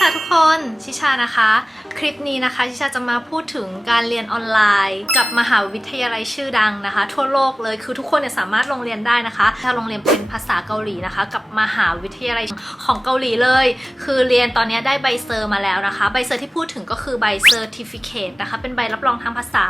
ค่ะทุกคน ชิชานะคะ คลิปนี้นะคะชิชาจะมาพูดถึงการเรียนออนไลน์ กับมหาวิทยาลัยชื่อดังนะคะ ทั่วโลกเลยคือทุกคนเนี่ยสามารถลงเรียนได้นะคะ ถ้าลงเรียนเป็นภาษาเกาหลีนะคะ กับมหาวิทยาลัยของเกาหลีเลย คือเรียนตอนนี้ได้ใบเซอร์มาแล้วนะคะ ใบเซอร์ที่พูดถึงก็คือใบเซอร์ติฟิเคตนะคะเป็นใบรับรองทางภาษา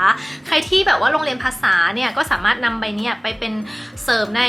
ใครที่แบบว่าโรงเรียนภาษาเนี่ยก็สามารถนำใบเนี้ยไปเป็นเสริมใน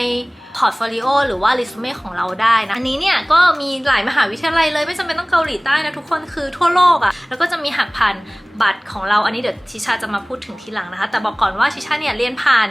พอร์ตโฟลิโอหรือว่ารีสูเม่ของเราได้นะอันนี้เนี่ยก็มีหลายมหาวิทยาลัยเลยไม่จำเป็นต้องเกาหลีใต้นะทุกคนคือทั่วโลกอะ่ะแล้วก็จะมีหักผ่านบัตรของเราอันนี้เดี๋ยวชิชาจะมาพูดถึงทีหลังนะคะ แต่บอกก่อนว่าชิชาเนี่ยเรียนผ่าน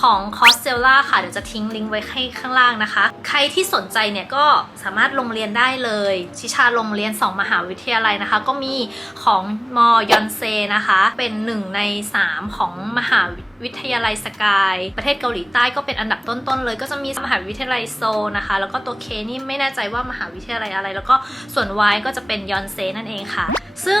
ของคอสเซลล่าค่ะ เดี๋ยวจะทิ้งลิงก์ไว้ให้ข้างล่างนะคะ ใครที่สนใจเนี่ยก็สามารถลงเรียนได้เลย ชิชาลงเรียน 2 มหาวิทยาลัยนะคะ ก็มีของมอยอนเซนะคะ เป็นหนึ่งใน 3 ของมหาวิทยาลัยสกาย ประเทศเกาหลีใต้ก็เป็นอันดับต้นๆเลย ก็จะมีมหาวิทยาลัยโซนะคะ แล้วก็ตัวเคนี่ไม่แน่ใจว่ามหาวิทยาลัยอะไร แล้วก็ส่วน Y ก็จะเป็นยอนเซนั่นเองค่ะ ซึ่ง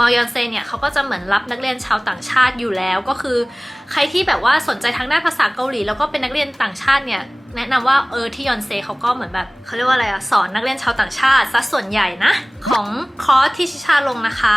มยอนเซเนี่ยเขาก็จะเหมือนรับนักเรียนชาวต่างชาติอยู่แล้ว ก็คือ ใครที่แบบว่าสนใจทางด้านภาษาเกาหลี แล้วก็เป็นนักเรียนต่างชาติเนี่ยแนะนำว่าเออที่ยอนเซเขาก็เหมือนแบบเขาเรียกว่าอะไรอะสอนนักเรียนชาวต่างชาติซะส่วนใหญ่นะ ของคอร์สที่ชิชาลงนะคะ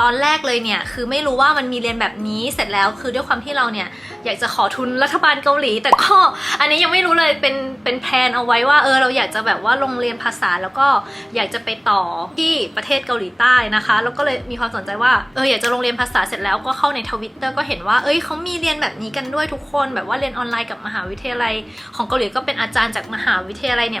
ตอนแรกเลยเนี่ยคือไม่รู้ว่ามันมีเรียนแบบนี้เสร็จแล้วคือด้วยความที่เราเนี่ยอยากจะขอทุนรัฐบาลเกาหลี แต่ก็อันนี้ยังไม่รู้เลยเป็นเป็นแพลนเอาไว้ว่าเออเราอยากจะแบบว่าลงเรียนภาษาแล้วก็อยากจะไปต่อที่ประเทศเกาหลีใต้นะคะ แล้วก็เลยมีความสนใจว่าเอออยากจะลงเรียนภาษาเสร็จแล้วก็เข้าในทวิตเตอร์ก็เห็นว่าเอ้ยเขามีเรียนแบบนี้กันด้วยทุกคนแบบว่าเรียนออนไลน์กับมหาวิทยาลัย ของเกาหลีก็เป็นอาจารย์จากมหาวิทยาลัยเนี่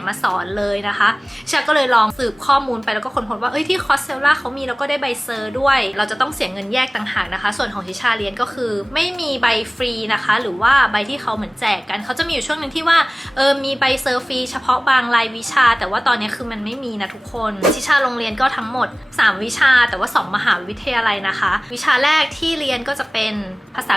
ยมาสอนเลยนะคะชาก็เลยลองสืบข้อมูลไปแล้วก็ค้นพบว่าเอ้ยที่คอสเซลล่าเขามีแล้วก็ได้ใบเซอร์ด้วย เราจะต้องเสียเงินแยกต่างหากนะคะ ส่วนของชิชาเรียนก็คือไม่มีใบฟรีนะคะ หรือว่าใบที่เขาเหมือนแจกกันเขาจะมีอยู่ช่วงหนึ่งที่ว่าเออมีใบเซอร์ฟรีเฉพาะบางรายวิชา แต่ว่าตอนนี้คือมันไม่มีนะทุกคนชิชาโรงเรียนก็ทั้งหมด 3 วิชา แต่ว่า 2 มหาวิทยาลัยนะคะ วิชาแรกที่เรียนก็จะเป็นภาษา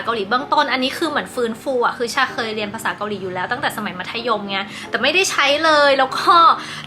เกาหลีเบื้องต้น อันนี้คือเหมือนฟื้นฟูอะคือชาเคยเรียนภาษาเกาหลีอยู่แล้วตั้งแต่สมัยมัธยมไงแต่ไม่ได้ใช้เลยแล้วก็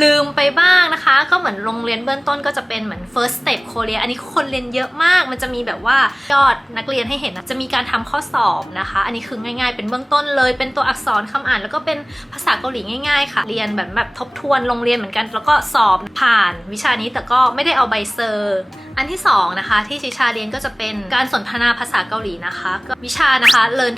ลืมไปบ้างนะคะ ก็เหมือนโรงเรียนเบื้องต้นก็จะเป็นเหมือน first step Korea อันนี้คนเรียนเยอะมาก มันจะมีแบบว่ายอดนักเรียนให้เห็นนะจะมีการทำข้อสอบนะคะอันนี้คือง่าย ๆ เป็นเบื้องต้นเลย เป็นตัวอักษรคำอ่านแล้วก็เป็นภาษาเกาหลีง่าย ๆ ค่ะ เรียนแบบแบบทบทวนโรงเรียนเหมือนกัน แล้วก็สอบผ่านวิชานี้แต่ก็ไม่ได้เอาใบเซอร์อันที่สองนะคะที่ชิชาเรียนก็จะเป็นการสนทนาภาษาเกาหลีนะคะกวิชานะคะ Learn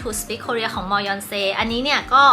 to Speak Korea ของมอยอนเซอันนี้เนี่ยก็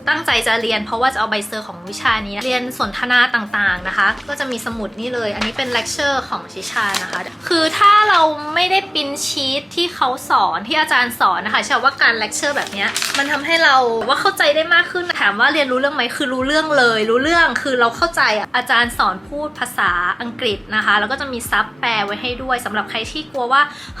ตั้งใจจะเรียนเพราะว่าจะเอาใบเซอร์ของวิชานี้ เรียนสนทนาต่างๆนะคะ ก็จะมีสมุดนี่เลย อันนี้เป็นเลคเชอร์ของชิชานะคะ คือถ้าเราไม่ได้ปินชีตที่เขาสอนที่อาจารย์สอนนะคะเชื่อว่าการเลคเชอร์แบบนี้มันทำให้เราว่าเข้าใจได้มากขึ้นถามว่าเรียนรู้เรื่องไหมคือรู้เรื่องเลย รู้เรื่องคือเราเข้าใจอาจารย์สอนพูดภาษาอังกฤษนะคะ แล้วก็จะมีซับแปลไว้ให้ด้วยสำหรับใครที่กลัวว่าเ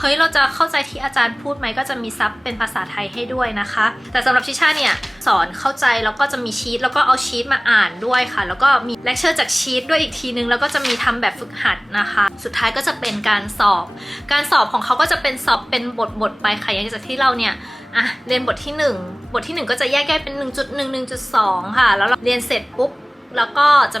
ฮ้ยเราจะเข้าใจที่อาจารย์พูดไหมก็จะมีซับเป็นภาษาไทยให้ด้วยนะคะ แต่สำหรับชิชาเนี่ยสอนเข้าใจแล้วก็จะมีชีตแล้วก็เอาชีตมาอ่านด้วยค่ะ แล้วก็มีเลคเชอร์จากชีตด้วยอีกทีนึง แล้วก็จะมีทำแบบฝึกหัดนะคะ สุดท้ายก็จะเป็นการสอบ การสอบของเขาก็จะเป็นสอบเป็นบทบทไปค่ะอย่างจากที่เราเนี่ยอะเรียนบทที่ 1 บทที่ 1 ก็จะแยกแยกเป็น 1.1 1.2 ค่ะ แล้วเราเรียนเสร็จปุ๊บแล้วก็จะ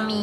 มี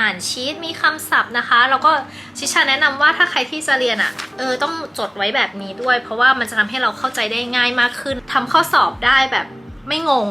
อ่านชีตมีคำศัพท์นะคะ แล้วก็ชิชาแนะนำว่าถ้าใครที่จะเรียนอะ่ะเออต้องจดไว้แบบนี้ด้วย เพราะว่ามันจะทำให้เราเข้าใจได้ง่ายมากขึ้นทำข้อสอบได้แบบไม่งง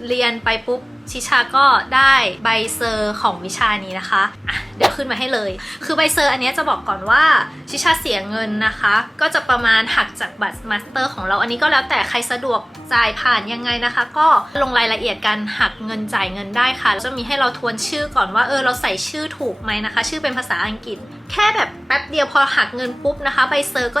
เรียนไปปุ๊บชิชาก็ได้ใบเซอร์ของวิชานี้นะคะอะ เดี๋ยวขึ้นมาให้เลย คือใบเซอร์อันนี้จะบอกก่อนว่าชิชาเสียเงินนะคะ ก็จะประมาณหักจากบัตรมาสเตอร์ของเราอันนี้ก็แล้วแต่ใครสะดวกจ่ายผ่านยังไงนะคะ ก็ลงรายละเอียดการหักเงินจ่ายเงินได้ค่ะจะมีให้เราทวนชื่อก่อนว่าเออเราใส่ชื่อถูกไหมนะคะ ชื่อเป็นภาษาอังกฤษ แค่แบบแป๊บเดียวพอหักเงินปุ๊บนะคะใบเซอร์ก็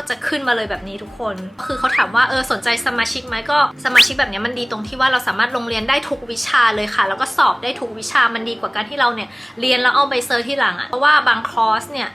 จะขึ้นมาเลยแบบนี้ทุกคน คือเขาถามว่าเออสนใจสมาชิกไหมก็สมาชิกแบบนี้มันดีตรงที่ว่าเราสามารถลงเรียนได้ทุกวิชาเลยค่ะ แล้วก็สอบได้ทุกวิชามันดีกว่าการที่เราเนี่ยเรียนแล้วเอาใบเซอร์ที่หลังอะเพราะว่าบางคอร์สเนี่ย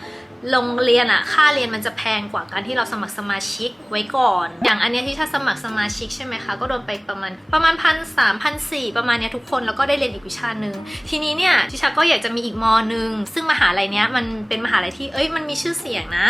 โรงเรียนอะค่าเรียนมันจะแพงกว่าการที่เราสมัครสมาชิกไว้ก่อน อย่างอันเนี้ยที่ถ้าสมัครสมาชิกใช่ไหมคะ ก็โดนไปประมาณประมาณพันสามพันสี่ประมาณเนี้ยทุกคนแล้วก็ได้เรียนอีกวิชาหนึ่งทีนี้เนี่ยทิชาก็อยากจะมีอีกมอหนึ่งซึ่งมหาลัยเนี้ยมันเป็นมหาลัยที่เอ้ยมันมีชื่อเสียงนะ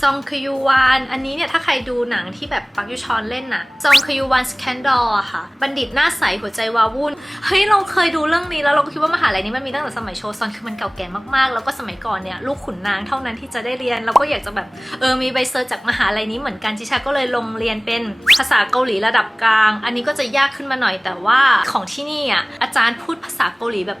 ซองคยูวานอันนี้เนี่ยถ้าใครดูหนังที่แบบปักยูชอนเล่นนะซองคยูวานสแคนดอลอะค่ะ บัณฑิตหน้าใสหัวใจวาวุ่นเฮ้ยเราเคยดูเรื่องนี้แล้วเราก็คิดว่ามหาลัยนี้มันมีตั้งแต่สมัยโชซอนคือมันเก่าแก่มากๆ แล้วก็สมัยก่อนเนี่ยลูกขุนนางเท่านั้นที่จะได้เรียน เราก็อยากจะแบบเออมีใบเซอร์จากมหาลัยนี้เหมือนกันจิชาก็เลยลงเรียนเป็นภาษาเกาหลีระดับกลาง อันนี้ก็จะยากขึ้นมาหน่อยแต่ว่าของที่นี่อะอาจารย์พูดภาษาเกาหลีแบบ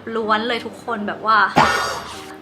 ล้วนเลยทุกคนแบบว่า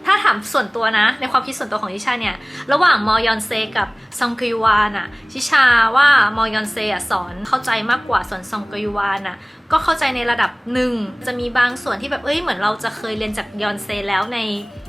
ถ้าถามส่วนตัวนะ ในความคิดส่วนตัวของทิชาเนี่ย ระหว่างมอยอนเซกับซองกยุวานอะทิชาว่ามอยอนเซอะสอนเข้าใจมากกว่าส่วนซองกยุวานอะก็เข้าใจในระดับหนึ่ง จะมีบางส่วนที่แบบเอ้ยเหมือนเราจะเคยเรียนจากยอนเซแล้วใน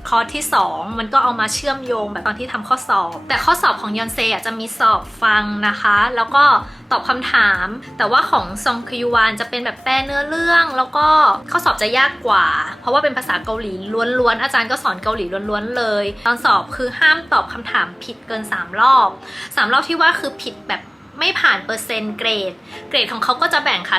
คอร์สที่ 2 มันก็เอามาเชื่อมโยงแบบตอนที่ทำข้อสอบ แต่ข้อสอบของยอนเซอะจะมีสอบฟังนะคะ แล้วก็ตอบคำถาม แต่ว่าของซองคยุวานจะเป็นแบบแปลเนื้อเรื่อง แล้วก็ข้อสอบจะยากกว่า เพราะว่าเป็นภาษาเกาหลีล้วนๆอาจารย์ก็สอนเกาหลีล้วนๆเลย ตอนสอบคือห้ามตอบคำถามผิดเกิน 3 รอบสามรอบที่ว่าคือผิดแบบ ไม่ผ่านเปอร์เซ็นต์เกรด เกรดของเขาก็จะแบ่งค่ะ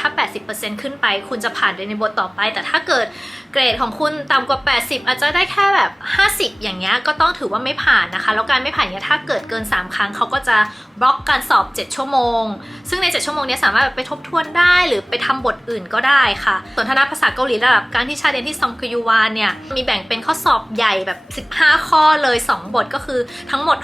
ถ้า 80%ขึ้นไป คุณจะผ่านในบทต่อไป แต่ถ้าเกิดเกรดของคุณต่ำกว่า 80 อาจจะได้แค่แบบ 50 อย่างเงี้ย ก็ต้องถือว่าไม่ผ่านนะคะ แล้วการไม่ผ่านเนี้ยถ้าเกิดเกิน 3 ครั้งเขาก็จะบล็อกการสอบ 7 ชั่วโมง ซึ่งใน 7 ชั่วโมงเนี้ยสามารถแบบไปทบทวนได้หรือไปทำบทอื่นก็ได้ค่ะส่วนทนาภาษาเกาหลีระดับการที่ชาเรียนที่ซองกยูวานเนี่ย มีแบ่งเป็นข้อสอบใหญ่แบบ 15 ข้อเลย 2 บทก็คือทั้งหมด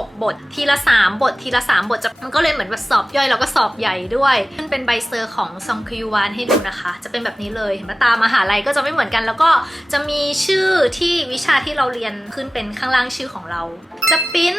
6 บท ทีละ 3 บท ทีละ 3 บทจะมันก็เลยเหมือนแบบสอบย่อยแล้วก็สอบใหญ่ด้วยมันเป็นใบเซอร์ของซองกยูวานให้ดูนะคะ จะเป็นแบบนี้เลยเห็นไหมตามมหาลัยก็จะไม่เหมือนกัน แล้วก็จะมีชื่อที่วิชาที่เราเรียนขึ้นเป็นข้างล่างชื่อของเรา จะปิ้น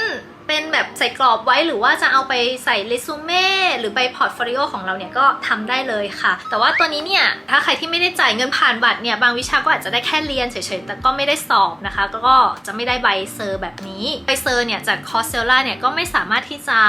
เป็นแบบใส่กรอบไว้หรือว่าจะเอาไปใส่เรซูเม่หรือใบพอร์ตโฟลิโอของเราเนี่ยก็ทำได้เลยค่ะ แต่ว่าตัวนี้เนี่ย ถ้าใครที่ไม่ได้จ่ายเงินผ่านบัตรเนี่ย บางวิชาก็อาจจะได้แค่เรียนเฉยๆ แต่ก็ไม่ได้สอบนะคะ ก็จะไม่ได้ใบเซอร์แบบนี้ ใบเซอร์เนี่ยจากคอร์เซล่าเนี่ยก็ไม่สามารถที่จะ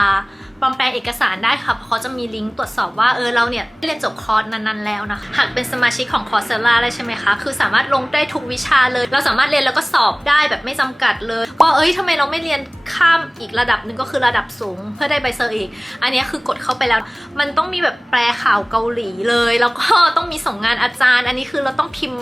ปลอมแปลงเอกสารได้ค่ะเพราะเขาจะมีลิงก์ตรวจสอบว่าเออเราเนี่ยเรียนจบคอร์สนั้นๆแล้วนะคะหากเป็นสมาชิกของคอร์เซล่าเลยใช่ไหมคะคือสามารถลงได้ทุกวิชาเลย เราสามารถเรียนแล้วก็สอบได้แบบไม่จำกัดเลยว่าเอ้ยทำไมเราไม่เรียนข้ามอีกระดับหนึ่งก็คือระดับสูง เพื่อได้ใบเซอร์อีก อันนี้คือกดเข้าไปแล้ว มันต้องมีแบบแปลข่าวเกาหลีเลย แล้วก็ต้องมีส่งงานอาจารย์ อันนี้คือเราต้องพิมพ์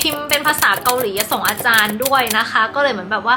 พิมพ์เป็นภาษาเกาหลีส่งอาจารย์ด้วยนะคะ ก็เลยเหมือนแบบว่า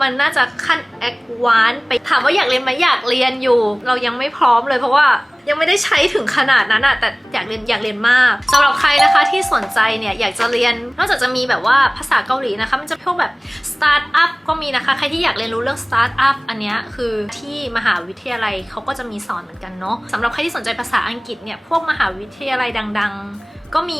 มันน่าจะขั้นแอควานไปถามว่าอยากเรียนไหมอยากเรียนอยู่ เรายังไม่พร้อมเลยเพราะว่ายังไม่ได้ใช้ถึงขนาดนั้นอะแต่อยากเรียนอยากเรียนมากสำหรับใครนะคะที่สนใจเนี่ยอยากจะเรียนนอกจากจะมีแบบว่าภาษาเกาหลีนะคะ มันจะพวกแบบสตาร์ทอัพก็มีนะคะ ใครที่อยากเรียนรู้เรื่องสตาร์ทอัพอันเนี้ยคือที่มหาวิทยาลัยเขาก็จะมีสอนเหมือนกันเนาะสำหรับใครที่สนใจภาษาอังกฤษเนี่ยพวกมหาวิทยาลัยดัง ๆ ก็มี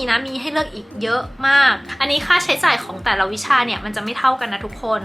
นะมีให้เลือกอีกเยอะมาก อันนี้ค่าใช้จ่ายของแต่ละวิชาเนี่ยมันจะไม่เท่ากันนะทุกคน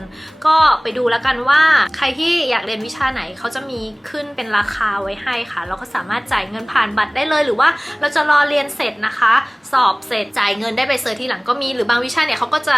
ก็ไปดูแล้วกันว่าใครที่อยากเรียนวิชาไหนเขาจะมีขึ้นเป็นราคาไว้ให้ค่ะ เราก็สามารถจ่ายเงินผ่านบัตรได้เลย หรือว่าเราจะรอเรียนเสร็จนะคะ สอบเสร็จจ่ายเงินได้ไปเซอร์ที่หลังก็มี หรือบางวิชาเนี่ยเขาก็จะ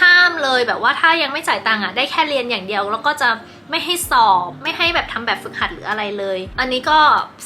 ห้ามเลยแบบว่าถ้ายังไม่จ่ายตังค์อะได้แค่เรียนอย่างเดียวแล้วก็จะ ไม่ให้สอบ ไม่ให้แบบทำแบบฝึกหัดหรืออะไรเลย อันนี้ก็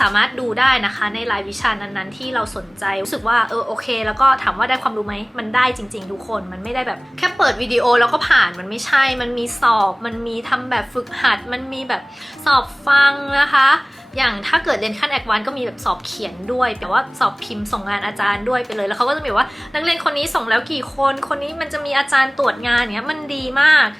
สามารถดูได้นะคะในรายวิชานั้นๆ ที่เราสนใจรู้สึกว่าเออโอเค แล้วก็ถามว่าได้ความรู้ไหมมันได้จริง ๆ ทุกคนมันไม่ได้แบบแค่เปิดวิดีโอแล้วก็ผ่านมันไม่ใช่มันมีสอบ มันมีทำแบบฝึกหัด มันมีแบบสอบฟังนะคะ อย่างถ้าเกิดเรียนขั้นแอดวานก็มีแบบสอบเขียนด้วยแต่ว่าสอบพิมพ์ส่งงานอาจารย์ด้วยไปเลย แล้วเขาก็จะมีว่า นักเรียนคนนี้ส่งแล้วกี่คน คนนี้มันจะมีอาจารย์ตรวจงานเนี้ยมันดีมาก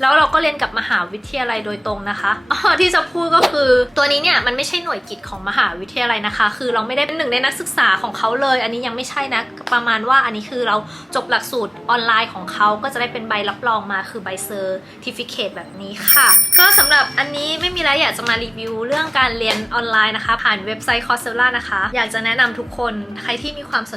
แล้วเราก็เรียนกับมหาวิทยาลัยโดยตรงนะคะอ๋อที่จะพูดก็คือตัวนี้เนี่ยมันไม่ใช่หน่วยกิจของมหาวิทยาลัยนะคะ คือเราไม่ได้เป็นหนึ่งในนักศึกษาของเขาเลย อันนี้ยังไม่ใช่นะประมาณว่าอันนี้คือเราจบหลักสูตรออนไลน์ของเขาก็จะได้เป็นใบรับรองมาคือใบเซอร์ติฟิเคตแบบนี้ค่ะ ก็สำหรับอันนี้ไม่มีอะไรอยากจะมารีวิวเรื่องการเรียนออนไลน์นะคะ ผ่านเว็บไซต์ Coursera นะคะ อยากจะแนะนำทุกคนใครที่มีความส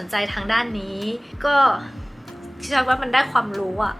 นใจทางด้านนี้ ก็คิดว่ามันได้ความรู้อะ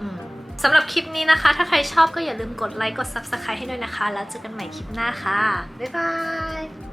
สำหรับคลิปนี้นะคะ ถ้าใครชอบก็อย่าลืมกดไลค์ กด Subscribe ให้ด้วยนะคะ แล้วเจอกันใหม่คลิปหน้าค่ะ บ๊ายบาย